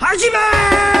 孩子们。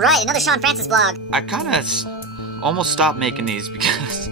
Alright, another Shawn Francis vlog. I kind of almost stopped making these because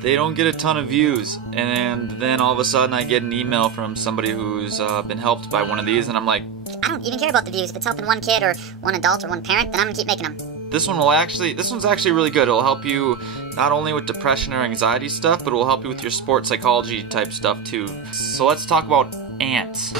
they don't get a ton of views. And then all of a sudden I get an email from somebody who's uh, been helped by one of these, and I'm like, I don't even care about the views. If it's helping one kid or one adult or one parent, then I'm gonna keep making them. this one will actually, this one's actually really good. It'll help you not only with depression or anxiety stuff, but it will help you with your sports psychology type stuff too. So let's talk about ants.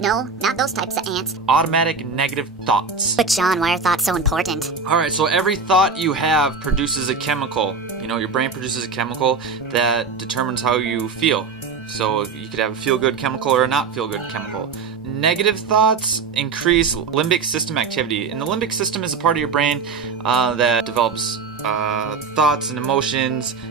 No, not those types of ants. Automatic negative thoughts. But Shawn, why are thoughts so important? Alright, so every thought you have produces a chemical. You know, your brain produces a chemical that determines how you feel. So you could have a feel good chemical or a not feel good chemical. Negative thoughts increase limbic system activity. And the limbic system is a part of your brain uh, that develops uh, thoughts and emotions.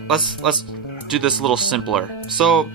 Let's, let's do this a little simpler. So,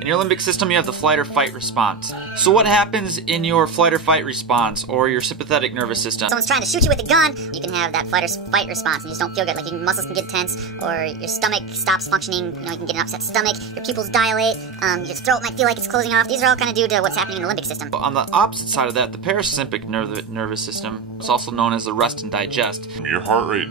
in your limbic system, you have the flight or fight response. So, what happens in your flight or fight response or your sympathetic nervous system? Someone's trying to shoot you with a gun, you can have that fight or fight response, and you just don't feel good. Like your muscles can get tense, or your stomach stops functioning. You know, you can get an upset stomach. Your pupils dilate. Um, your throat might feel like it's closing off. These are all kind of due to what's happening in the limbic system. On the opposite side of that, the parasympathetic nerv- nervous system is also known as the rest and digest. Your heart rate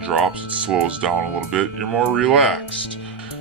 drops, it slows down a little bit, you're more relaxed.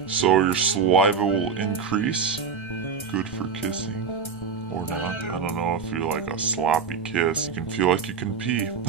So your saliva will increase. Good for kissing. Or not. I don't know if you're like a sloppy kiss. You can feel like you can pee.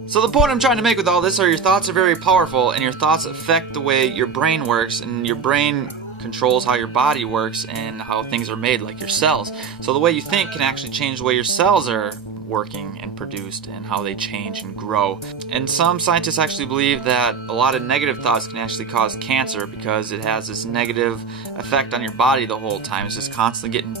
So the point I'm trying to make with all this are your thoughts are very powerful, and your thoughts affect the way your brain works, and your brain controls how your body works and how things are made, like your cells. So the way you think can actually change the way your cells are working and produced and how they change and grow. And some scientists actually believe that a lot of negative thoughts can actually cause cancer because it has this negative effect on your body the whole time. It's just constantly getting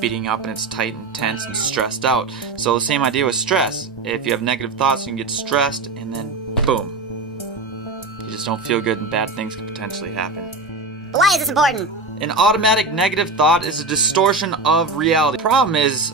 beating up and it's tight and tense and stressed out. So the same idea with stress. If you have negative thoughts, you can get stressed and then boom. You just don't feel good and bad things can potentially happen. But why is this important? An automatic negative thought is a distortion of reality. The problem is,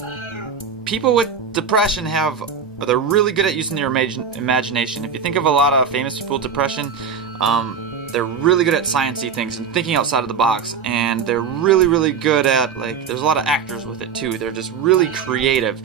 people with depression have they're really good at using their imag- imagination. If you think of a lot of famous people with depression, um, they're really good at sciencey things and thinking outside of the box. And they're really, really good at like. There's a lot of actors with it too. They're just really creative,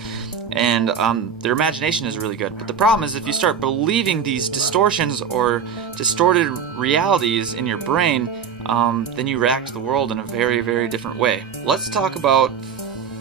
and um, their imagination is really good. But the problem is, if you start believing these distortions or distorted realities in your brain, um, then you react to the world in a very, very different way. Let's talk about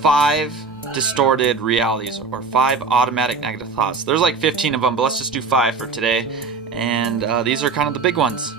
five distorted realities or five automatic negative thoughts. There's like 15 of them, but let's just do five for today. And uh, these are kind of the big ones.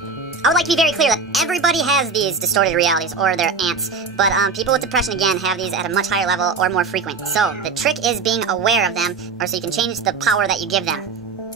I would like to be very clear that everybody has these distorted realities, or they're ants. But um, people with depression, again, have these at a much higher level or more frequent. So the trick is being aware of them, or so you can change the power that you give them.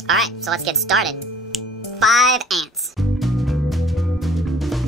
Alright, so let's get started. Five ants.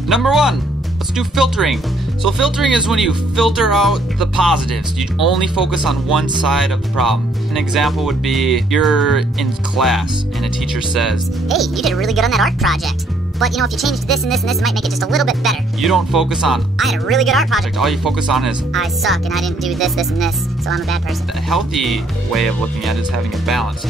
Number one, let's do filtering. So, filtering is when you filter out the positives. You only focus on one side of the problem. An example would be you're in class and a teacher says, Hey, you did really good on that art project. But you know, if you changed this and this and this, it might make it just a little bit better. You don't focus on I had a really good art project. all you focus on is I suck and I didn't do this, this, and this, so I'm a bad person. a healthy way of looking at it is having a balance.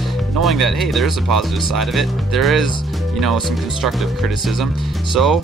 Knowing that, hey, there's a positive side of it. There is, you know, some constructive criticism. So,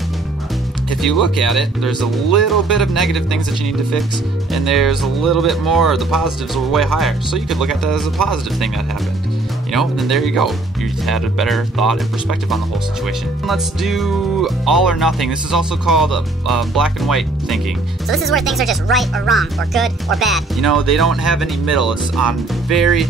if you look at it, there's a little bit of negative things that you need to fix, and there's a little bit more, the positives are way higher. So, you could look at that as a positive thing that happened. You know, and then there you go. You had a better thought and perspective on the whole situation. Let's do all or nothing. This is also called uh, uh, black and white thinking. So this is where things are just right or wrong, or good or bad. You know, they don't have any middle. It's on very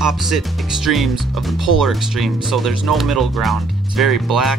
opposite extremes of the polar extreme, so there's no middle ground. It's very black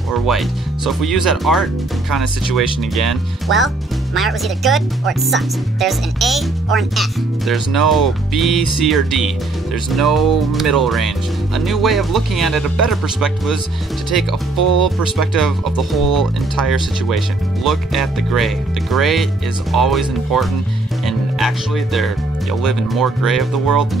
or white. So if we use that art kind of situation again, Well, my art was either good or it sucked. There's an A or an F. there's no B, C, or D. There's no middle range. A new way of looking at it, a better perspective, was to take a full perspective of the whole entire situation. Look at the gray. The gray is always important, and actually, they're you'll live in more gray of the world than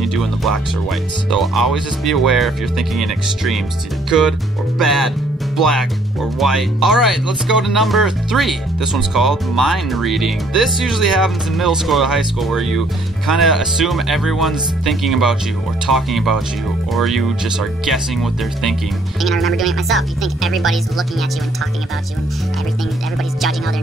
you do in the blacks or whites. So always just be aware if you're thinking in extremes, either good or bad, black or white. All right, let's go to number three. This one's called mind reading. This usually happens in middle school or high school where you kind of assume everyone's thinking about you or talking about you or you just are guessing what they're thinking. And I remember doing it myself. You think everybody's looking at you and talking about you and everything, everybody's judging all their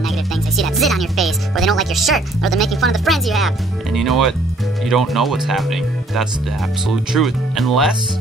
negative things. They see that zit on your face, or they don't like your shirt, or they're making fun of the friends you have. And you know what? You don't know what's happening. That's the absolute truth. Unless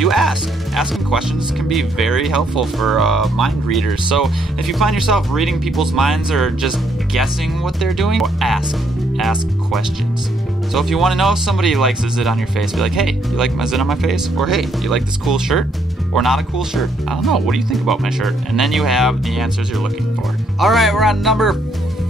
you ask. Asking questions can be very helpful for uh, mind readers. So if you find yourself reading people's minds or just guessing what they're doing, ask. Ask questions. So if you want to know if somebody likes a zit on your face, be like, hey, you like my zit on my face? Or hey, you like this cool shirt? Or not a cool shirt? I don't know. What do you think about my shirt? And then you have the answers you're looking for. All right, we're on number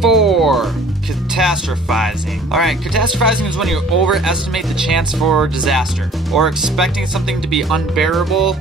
four catastrophizing. All right, catastrophizing is when you overestimate the chance for disaster or expecting something to be unbearable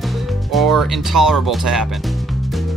or intolerable to happen.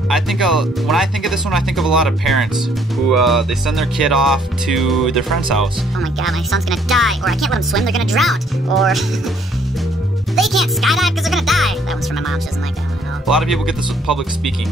I think uh, when I think of this one, I think of a lot of parents who uh, they send their kid off to their friend's house. Oh my god, my son's gonna die, or I can't let him swim, they're gonna drown, or they can't skydive because they're gonna die. That one's from my mom, she doesn't like that. A lot of people get this with public speaking.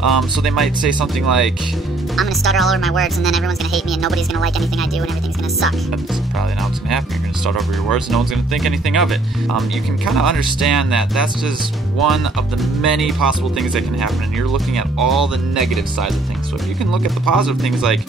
Um, so they might say something like, I'm gonna stutter all over my words, and then everyone's gonna hate me, and nobody's gonna like anything I do, and everything's gonna suck. That's probably not what's going to happen. You're going to start over your words. And no one's going to think anything of it. Um, you can kind of understand that that's just one of the many possible things that can happen, and you're looking at all the negative sides of things. So if you can look at the positive things like,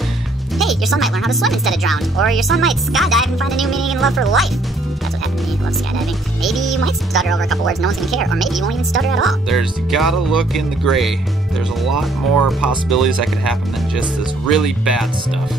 Hey, your son might learn how to swim instead of drown, or your son might skydive and find a new meaning and love for life. That's what happened to me. I love skydiving. Maybe you might stutter over a couple words, no one's gonna care, or maybe you won't even stutter at all. there's gotta look in the gray. There's a lot more possibilities that could happen than just this really bad stuff.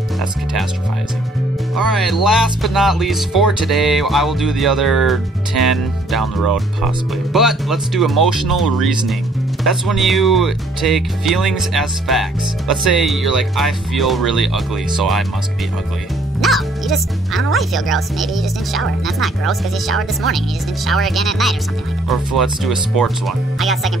That's catastrophizing. All right, last but not least for today, I will do the other 10 down the road, possibly. But let's do emotional reasoning. That's when you take feelings as facts. Let's say you're like, I feel really ugly, so I must be ugly. No, you just, I don't know why you feel gross. Maybe you just didn't shower. And that's not gross because you showered this morning. You just didn't shower again at night or something like that. Or if let's do a sports one. I got second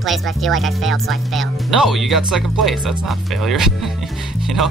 place, but I feel like I failed, so I failed. No, you got second place. That's not failure. you know,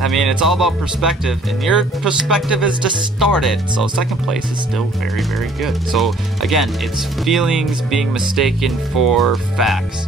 I mean, it's all about perspective, and your perspective is distorted. So second place is still very, very good. So again, it's feelings being mistaken for facts,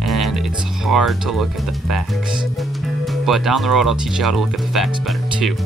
and it's hard to look at the facts. But down the road, I'll teach you how to look at the facts better too.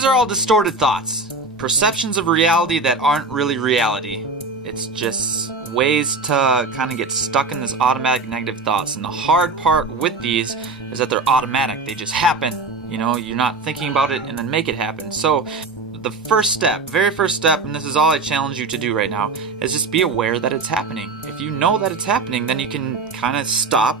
These are all distorted thoughts, perceptions of reality that aren't really reality. It's just ways to kind of get stuck in this automatic negative thoughts. And the hard part with these is that they're automatic, they just happen. You know, you're not thinking about it and then make it happen. So, the first step, very first step, and this is all I challenge you to do right now, is just be aware that it's happening. If you know that it's happening, then you can kind of stop.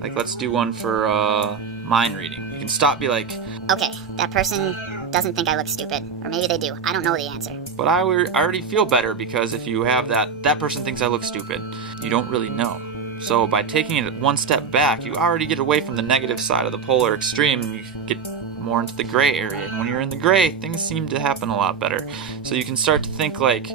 Like, let's do one for uh, mind reading. You can stop, be like, Okay, that person doesn't think I look stupid. Or maybe they do. I don't know the answer. But I, I already feel better because if you have that, that person thinks I look stupid. You don't really know. So by taking it one step back, you already get away from the negative side of the polar extreme and you get more into the gray area. And when you're in the gray, things seem to happen a lot better. So you can start to think like,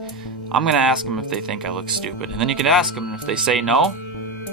I'm gonna ask them if they think I look stupid. And then you can ask them, and if they say no,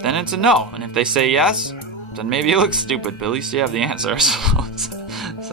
then it's a no. And if they say yes, then maybe it looks stupid, but at least you have the answer. So, so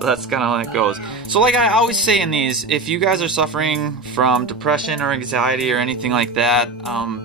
that's kind of how it goes. So, like I always say in these, if you guys are suffering from depression or anxiety or anything like that, um,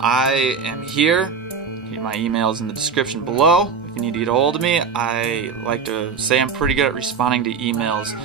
I am here. My email is in the description below. If you need to get a hold of me, I like to say I'm pretty good at responding to emails.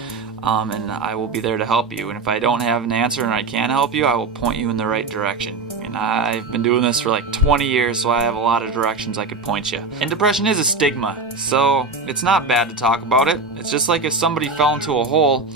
Um, and I will be there to help you. And if I don't have an answer and I can help you, I will point you in the right direction. I've been doing this for like 20 years, so I have a lot of directions I could point you. And depression is a stigma, so it's not bad to talk about it. It's just like if somebody fell into a hole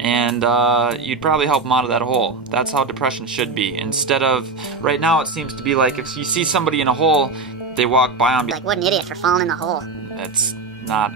and uh, you'd probably help them out of that hole. That's how depression should be. Instead of, right now it seems to be like if you see somebody in a hole, they walk by and be Like, what an idiot for falling in the hole. that's not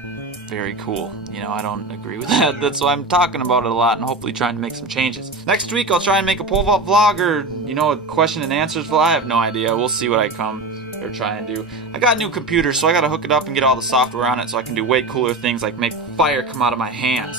very cool. You know, I don't agree with that. That's why I'm talking about it a lot and hopefully trying to make some changes. Next week, I'll try and make a pole vault vlog or, you know, a question and answers vlog. I have no idea. We'll see what I come or try and do. I got a new computer, so I gotta hook it up and get all the software on it so I can do way cooler things like make fire come out of my hands.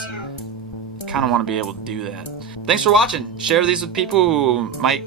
Kind of want to be able to do that. Thanks for watching. Share these with people who might,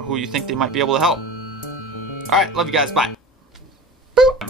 who you think they might be able to help. All right, love you guys. Bye.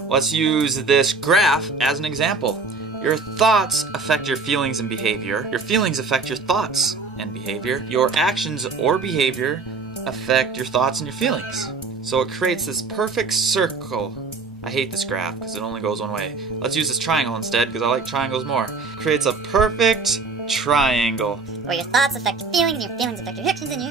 Let's use this graph as an example. Your thoughts affect your feelings and behavior. Your feelings affect your thoughts and behavior. Your actions or behavior affect your thoughts and your feelings. So it creates this perfect circle. I hate this graph because it only goes one way. Let's use this triangle instead because I like triangles more. Creates a perfect triangle. Where your thoughts affect your feelings, and your feelings affect your actions, and your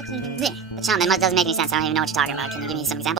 actions. But Shawn, that doesn't make any sense. I don't even know what you're talking about. Can you give me some examples?